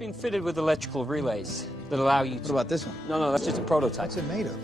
been fitted with electrical relays that allow you to... What about this one? No, no, that's just a prototype. What's it made of?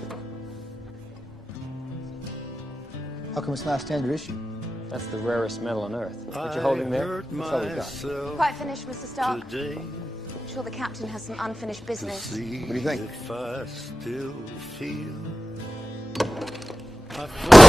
How come it's not a standard issue? That's the rarest metal on Earth. What you're holding there, that's all we got. Quite finished, Mr. Stark. Today I'm sure the captain has some unfinished business. What do you think? If I still feel I feel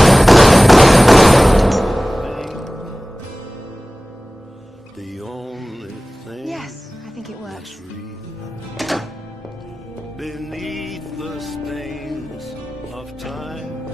the only thing Yes, I it that's works. real beneath the stains of time.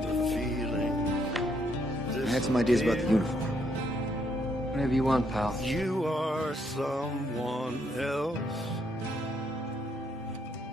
The feeling. I had some ideas about the uniform. Whatever you want, pal. You are someone else.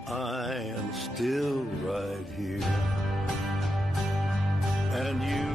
I am still right here. And you could